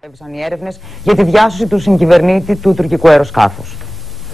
Έβησαν οι έρευνε για τη διάσωση του συγκυβερνήτη του τουρκικού αεροσκάφου.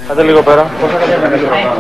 Κάντε λίγο πέρα. Πόσα κατέβαινε τώρα.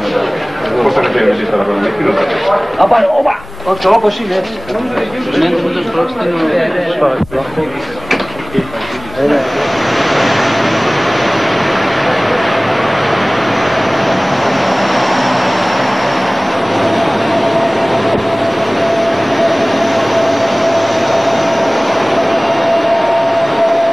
Πόσα κατέβαινε εσείς τώρα πάνω. Απά, όπα. Όχι, όπως είναι. Μένετε με το σπρώξτε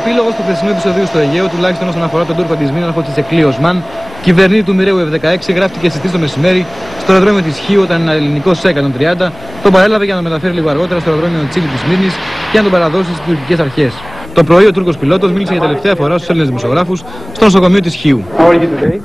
επίλογος του χθεσινού επεισοδίου στο Αιγαίο, τουλάχιστον όσον αφορά τον Τούρκο της Μήναρχο τη Εκλή Οσμάν, κυβερνήτη του μοιραίου F-16, γράφτηκε στις 3 το μεσημέρι στο αεροδρόμιο της Χίου όταν ένα ελληνικό C-130 τον παρέλαβε για να τον μεταφέρει λίγο αργότερα στο αεροδρόμιο Τσίλι της Μήνης και να τον παραδώσει στις τουρκικές αρχές. Το πρωί ο Τούρκος πιλότος μίλησε για τελευταία φορά στους Έλληνες δημοσιογράφους στο νοσοκομείο της Χίου. How are you today?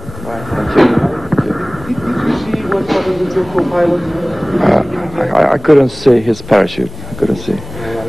I, I couldn't see his parachute. I couldn't see.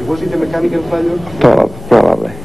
Was it a mechanical failure? Prob- Probably, yeah. Prob-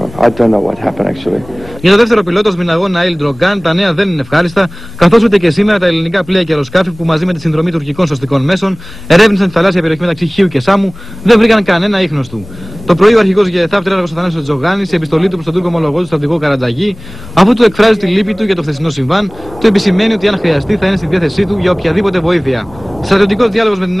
I don't know what happened actually. Για το δεύτερο πιλότο Μιναγό Ναήλ Ντρογκάν, τα νέα δεν είναι ευχάριστα, καθώς ούτε και σήμερα τα ελληνικά πλοία και αεροσκάφη που μαζί με τη συνδρομή τουρκικών σωστικών μέσων ερεύνησαν τη θαλάσσια περιοχή μεταξύ Χίου και Σάμου δεν βρήκαν κανένα ίχνος του. Το πρωί ο αρχηγός ΓΕΘΑΠ τρέλαγο Αθανάσιο Τζογάνης, σε επιστολή του προς τον Τούρκο ομολογό του στρατηγό Καρανταγή, αφού του εκφράζει τη λύπη του για το χθεσινό συμβάν, του επισημαίνει ότι αν χρειαστεί θα είναι στη διάθεσή του για οποιαδήποτε βοήθεια. Στρατιωτικός διάλογος με την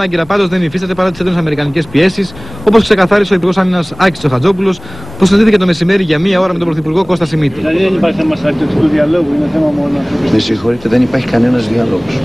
Άγκυρα πάντως δεν υφίσταται παρά τις έντονες αμερικανικές πιέσεις, όπως ξεκαθάρισε ο Υπουργός Άμυνας Άκης Τσοχατζόπουλος, που συναντήθηκε το μεσημέρι για μία ώρα με τον Πρωθυπουργό Κώστα Σιμίτη. Δηλαδή δεν υπάρχει θέμα στρατιωτικού διαλόγου, είναι θέμα μόνο ανθρωπιστικό. Με συγχωρείτε, δεν υπάρχει κανένας διάλογος.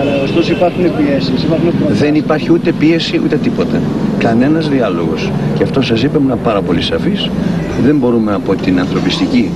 Αλλά ωστόσο υπάρχουν πιέσεις, υπάρχουν προβλήματα. Δεν υπάρχει ούτε πίεση ούτε τίποτα. Κανένας διάλογος. Και αυτό σας είπα, ήμουν πάρα πολύ σαφής. Δεν μπορούμε από την ανθρωπιστική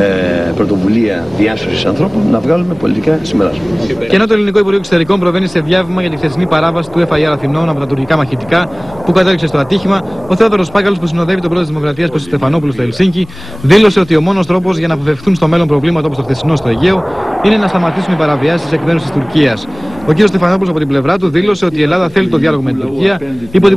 ε, πρωτοβουλία διάσωσης ανθρώπων να βγάλουμε πολιτικά συμπεράσματα. Και ενώ το ελληνικό Υπουργείο Εξωτερικών προβαίνει σε διάβημα για τη χθεσινή παράβαση του FIR Αθηνών από τα τουρκικά μαχητικά που κατέληξε στο ατύχημα, ο Θεόδωρος Πάγκαλο που συνοδεύει τον πρόεδρο της Δημοκρατίας Κώστα Στεφανόπουλος στο Ελσίνκι, δήλωσε ότι ο μόνος τρόπος για να αποφευχθούν στο μέλλον προβλήματα όπως το χθεσινό στο Αιγαίο είναι να σταματήσουν οι παραβιάσεις εκ μέρους της Τουρκίας. Ο κ. Στεφανόπουλος από την πλευρά του δήλωσε ότι η Ελλάδα θέλει το διάλογο με την Τουρκία, υπό την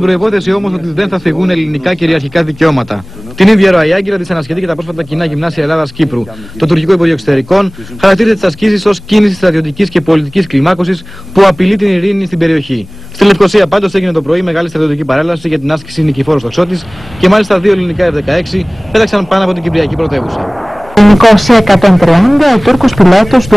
προπόθεση όμως ότι δεν θα θυγούν ελληνικά κυριαρχικά δικαιώματα. Την ίδια ώρα η Άγκυρα δυσανασχετεί και τα πρόσφατα κοινά γυμνάσια Ελλάδα-Κύπρου. Το τουρκικό Υπουργείο Εξωτερικών χαρακτήριζε τις ασκήσεις ως κίνηση στρατιωτικής και πολιτικής κλιμάκωσης που απειλεί την ειρήνη στην περιοχή. Στη Λευκοσία πάντως έγινε το πρωί μεγάλη στρατιωτική παρέλαση για την άσκηση νικηφόρο τοξότη και μάλιστα δύο ελληνικά F-16 πέταξαν πάνω από την Κυπριακή πρωτεύουσα. Ελληνικό C-130, ο Τούρκος πιλότος του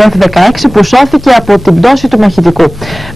F-16 που σώθηκε από την πτώση του μαχητικού.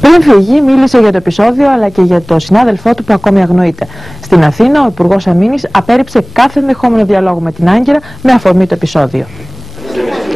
Πριν φύγει μίλησε για το επεισόδιο αλλά και για το συνάδελφό του που ακόμη αγνοείται. Στην Αθήνα ο Υπουργός Αμήνης απέρριψε κάθε ενδεχόμενο διαλόγο με την Άγκυρα με αφορμή το επεισόδιο.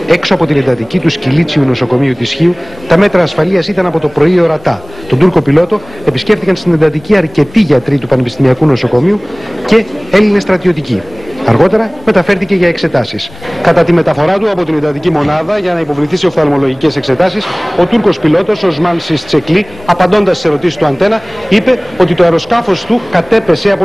Έξω από την εντατική του Σκυλίτσιου νοσοκομείου της Χίου, τα μέτρα ασφαλείας ήταν από το πρωί ορατά. Τον Τούρκο πιλότο επισκέφθηκαν στην εντατική αρκετοί γιατροί του Πανεπιστημιακού Νοσοκομείου και Έλληνες στρατιωτικοί. Αργότερα μεταφέρθηκε για εξετάσεις. Κατά τη μεταφορά του από την εντατική μονάδα για να υποβληθεί σε οφθαλμολογικές εξετάσεις, ο Τούρκος πιλότος, ο Σμάν Σιστσεκλή, απαντώντας στις ερωτήσεις του Αντένα, είπε ότι το αεροσκάφος του κατέπεσε από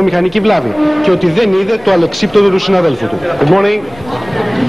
μηχανική βλάβη και ότι δεν είδε το αλεξίπτωτο του συναδέλφου του. Good morning.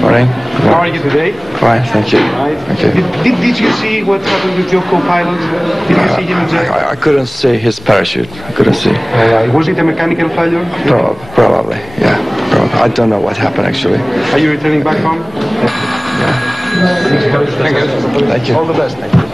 Morning. How are you today? Fine, thank you. Okay. Did, did, did you see what happened with your co-pilot? Did you see him in jail? I, I couldn't see his parachute. I couldn't see. Uh, was it a mechanical failure? Prob- probably, yeah. Probably. I don't know what happened actually. Are you returning back home? Thank you. Thank you. All the best. Thank you.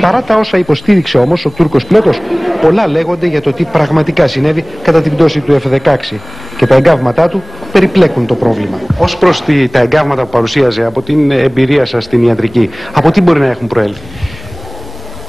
Παρά τα όσα υποστήριξε όμως ο Τούρκος πιλότος, πολλά λέγονται για το τι πραγματικά συνέβη κατά την πτώση του F-16 και τα εγκάβματά του περιπλέκουν το πρόβλημα. Ως προς τη, τα εγκάβματα που παρουσίαζε από την εμπειρία σας στην ιατρική, από τι μπορεί να έχουν προέλθει;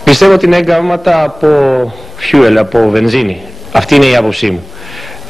Πιστεύω ότι είναι εγκάμματα από fuel, από βενζίνη. Αυτή είναι η άποψή μου.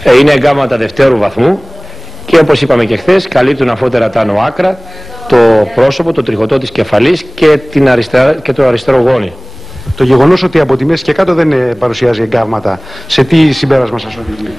Ε, Είναι εγκάμματα δευτέρου βαθμού και όπως είπαμε και χθες, καλύπτουν αφότερα τα άνω άκρα, το πρόσωπο, το τριχωτό της κεφαλής και, την αριστερά, και το αριστερό γόνι. Το γεγονός ότι από τη μέση και κάτω δεν ε, παρουσιάζει εγκάβματα, σε τι συμπέρασμα σας οδηγεί;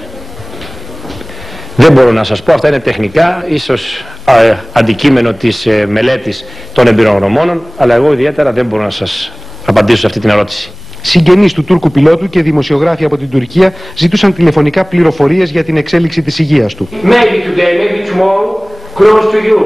Δεν μπορώ να σας πω, αυτά είναι τεχνικά, ίσως α, αντικείμενο της ε, μελέτης των εμπειρογνωμόνων, αλλά εγώ ιδιαίτερα δεν μπορώ να σας απαντήσω σε αυτή την ερώτηση. Συγγενείς του Τούρκου πιλότου και δημοσιογράφοι από την Τουρκία ζητούσαν τηλεφωνικά πληροφορίες για την εξέλιξη της υγείας του. Maybe today, maybe tomorrow, close to you.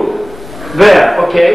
There, okay?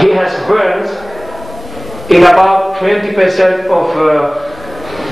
He has burns in about 20% of uh,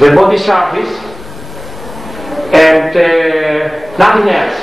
the body surface and uh, nothing else.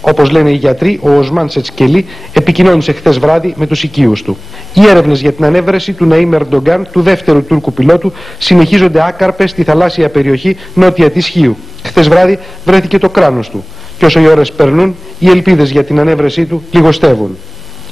Όπως λένε οι γιατροί, ο Οσμάν Σετσκελή επικοινώνησε χθες βράδυ με τους οικείους του. Οι έρευνες για την ανέβρεση του Ναΐμ Ερντογκάν, του δεύτερου Τούρκου πιλότου, συνεχίζονται άκαρπες στη θαλάσσια περιοχή νότια της Χίου. Χθες βράδυ βρέθηκε το κράνος του και όσο οι ώρες περνούν οι ελπίδες για την ανέβρεσή του λιγοστεύουν.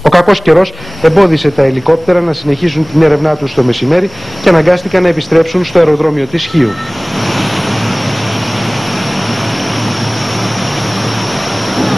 Ο κακός καιρός εμπόδισε τα ελικόπτερα να συνεχίσουν την έρευνά τους το μεσημέρι και αναγκάστηκαν να επιστρέψουν στο αεροδρόμιο της Χίου.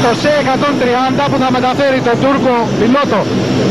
Το C-130 που θα μεταφέρει τον Τούρκο πιλότο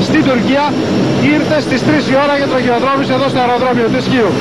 στην Τουρκία ήρθε στις 3 η ώρα για το γεωδρόμησε εδώ στο αεροδρόμιο της Χίου.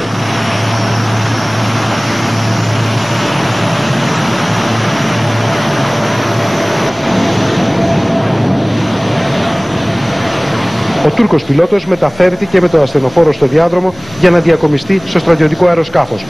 Ο Τούρκος πιλότος μεταφέρθηκε με το ασθενοφόρο στο διάδρομο για να διακομιστεί στο στρατιωτικό αεροσκάφος.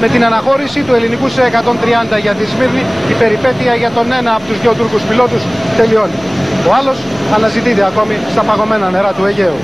Με την αναχώρηση του ελληνικού C-130 για τη Σμύρνη, η περιπέτεια για τον ένα από τους δύο Τούρκους πιλότους τελειώνει. Ο άλλος αναζητείται ακόμη στα παγωμένα νερά του Αιγαίου.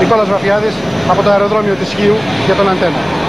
Νικόλας Βαφιάδης από το αεροδρόμιο της Χίου για τον Αντένα.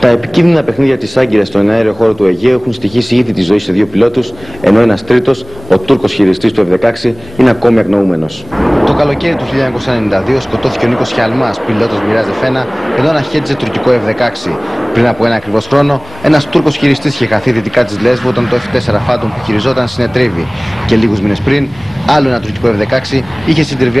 Τα επικίνδυνα παιχνίδια της Άγκυρας στον αέριο χώρο του Αιγαίου έχουν στοιχήσει ήδη τη ζωή σε δύο πιλότους, ενώ ένας τρίτος, ο Τούρκος χειριστής του F-16, είναι ακόμη αγνοούμενος. Το καλοκαίρι του 1992 σκοτώθηκε ο Νίκος Χιαλμάς, πιλότος Μοιράζε Φένα, ενώ αναχέτιζε τουρκικό F-16. Πριν από ένα ακριβώς χρόνο, ένας Τούρκος χειριστής είχε χαθεί δυτικά της Λέσβου όταν το F-4 Phantom που χειριζόταν συνετρίβει. Και λίγους μήνες πριν, άλλο ένα τουρκικό F-16 είχε συντριβεί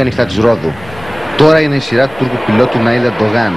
ανοιχτά της Ρόδου. Τώρα είναι η σειρά του Τούρκου πιλότου Ναΐδα Ντογάν.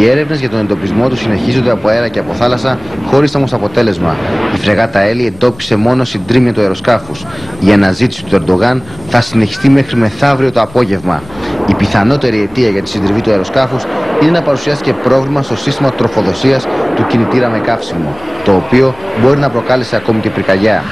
Οι έρευνες για τον εντοπισμό του συνεχίζονται από αέρα και από θάλασσα, χωρίς όμως αποτέλεσμα. Η φρεγάτα Έλλη εντόπισε μόνο συντρίμια του αεροσκάφους. Η αναζήτηση του Ερντογάν θα συνεχιστεί μέχρι μεθαύριο το απόγευμα. Η πιθανότερη αιτία για τη συντριβή του αεροσκάφους είναι να παρουσιάστηκε πρόβλημα στο σύστημα τροφοδοσίας του κινητήρα με καύσιμο, το οποίο μπορεί να προκάλεσε ακόμη και πυρκαγιά.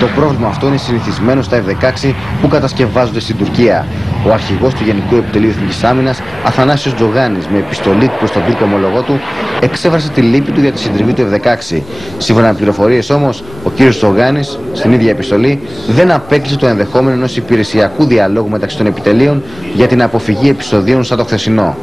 Το πρόβλημα αυτό είναι συνηθισμένο στα F-16 που κατασκευάζονται στην Τουρκία. Ο αρχηγός του Γενικού Επιτελείου Εθνικής Άμυνας, Αθανάσιος Τζογάνης, με επιστολή προς τον Τούρκο ομολογό του, εξέφρασε τη λύπη του για τη συντριβή του F-16. Σύμφωνα με πληροφορίες όμως, ο κύριος Τζογάνης, στην ίδια επιστολή, δεν απέκλεισε το ενδεχόμενο ενός υπηρεσιακού διαλόγου μεταξύ των επιτελείων για την αποφυγή επεισοδίων σαν το χθεσινό.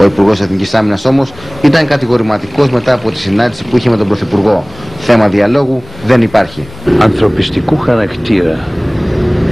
Ο Υπουργός Εθνικής Άμυνας όμως ήταν κατηγορηματικός μετά από τη συνάντηση που είχε με τον Πρωθυπουργό. Θέμα διαλόγου δεν υπάρχει. Ανθρωπιστικού χαρακτήρα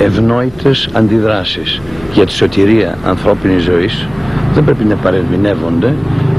ευνόητες αντιδράσεις για τη σωτηρία ανθρώπινης ζωής δεν πρέπει να παρεμβινεύονται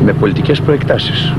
με πολιτικές προεκτάσεις.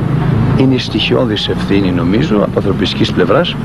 Είναι στοιχειώδης ευθύνη νομίζω από ανθρωπιστικής πλευράς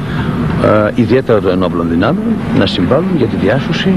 ε, ιδιαίτερα των ενόπλων δυνάμεων να συμβάλλουν για τη διάσωση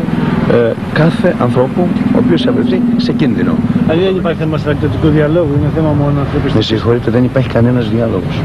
ε, κάθε ανθρώπου ο οποίος θα βρεθεί σε κίνδυνο. Δηλαδή δεν υπάρχει θέμα στρατιωτικού διαλόγου, είναι θέμα μόνο ανθρωπιστικό. Με συγχωρείτε, δεν υπάρχει κανένας διάλογος.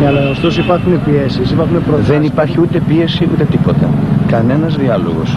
Ναι, αλλά ωστόσο υπάρχουν πιέσεις, υπάρχουν προτάσεις. Δεν υπάρχει ούτε πίεση ούτε τίποτα. Κανένας διάλογος.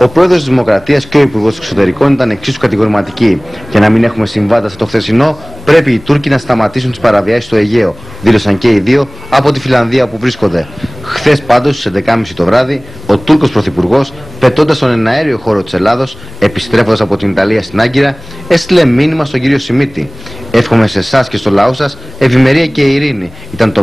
Ο πρόεδρος της Δημοκρατίας και ο υπουργός εξωτερικών ήταν εξίσου κατηγορηματικοί. Για να μην έχουμε συμβάντα στο χθεσινό, πρέπει οι Τούρκοι να σταματήσουν τις παραβιάσεις στο Αιγαίο. Δήλωσαν και οι δύο από τη Φιλανδία που βρίσκονται. Χθες πάντως στις 11.30 το βράδυ, ο Τούρκος πρωθυπουργός, πετώντας στον εναέριο χώρο της Ελλάδος, επιστρέφοντας από την Ιταλία στην Άγκυρα, έστειλε μήνυμα στον κύριο Σιμίτη. Εύχομαι σε εσάς και στο λαό σας ευημερία και ειρήνη, ήταν το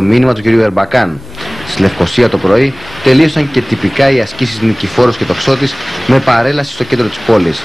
μήνυμα του κυρίου Ερμπακάν. Στη Λευκοσία το πρωί τελείωσαν και τυπικά οι ασκήσεις Νικηφόρος και Τοξότης με παρέλαση στο κέντρο της πόλης.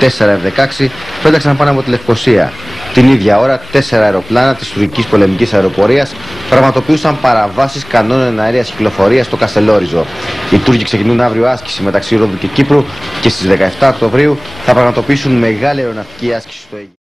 4 F-16 πέταξαν πάνω από τη Λευκοσία. Την ίδια ώρα, τέσσερα αεροπλάνα της τουρκικής πολεμικής αεροπορίας πραγματοποιούσαν παραβάσεις κανόνων αέρια κυκλοφορίας στο Καστελόριζο. Οι Τούρκοι ξεκινούν αύριο άσκηση μεταξύ Ρόδου και Κύπρου και στις 17 Οκτωβρίου θα πραγματοποιήσουν μεγάλη αεροναυτική άσκηση στο Αίγυπτο.